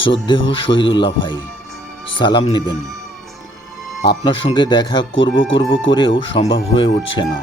শ্রদ্ধেয় শহীদুল্লাহ ভাই, সালাম নেবেন। আপনার সঙ্গে দেখা করব করব করেও সম্ভব হয়ে উঠছে না।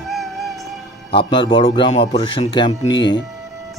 আপনার বড়গ্রাম অপারেশন ক্যাম্প নিয়ে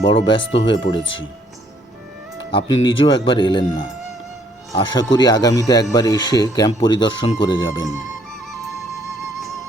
বড় ব্যস্ত হয়ে পড়েছি। আপনি নিজেও একবার এলেন না। আশা করি আগামীতে একবার এসে ক্যাম্প পরিদর্শন করে যাবেন।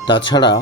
তাছাড়া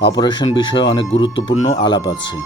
অপারেশন বিষয়ে অনেক গুরুত্বপূর্ণ আলাপ আছে।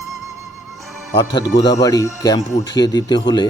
অর্থাৎ গোদাবাড়ি ক্যাম্প উঠিয়ে দিতে হলে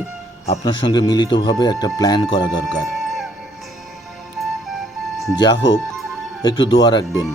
আপনার সঙ্গে মিলিতভাবে একটা প্ল্যান করা দরকার। যা হোক, একটু দোয়া রাখবেন।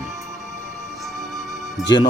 যেন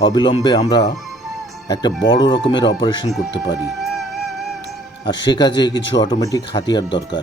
অবিলম্বে আমরা একটা বড় রকমের অপারেশন করতে পারি। আর সে কাজে কিছু অটোমেটিক হাতিয়ার দরকার।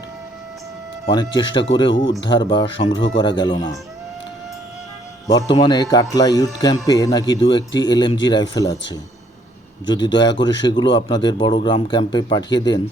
অনেক চেষ্টা করেও উদ্ধার বা সংগ্রহ করা গেল না। বর্তমানে কাটলা ইউথ ক্যাম্পে নাকি দু একটি এলএমজি রাইফেল আছে। যদি দয়া করে সেগুলো আপনাদের বড় গ্রাম ক্যাম্পে পাঠিয়ে দেন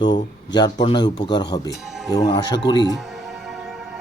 তো যার পর নয় উপকার হবে এবং আশা করি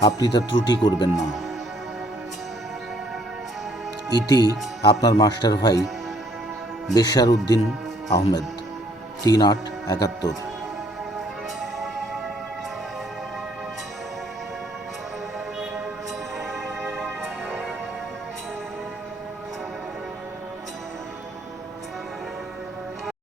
আপনি তার ত্রুটি করবেন না। ইতি আপনার মাস্টার ভাই বেশার উদ্দিন আহমেদ, তিন আট একাত্তর।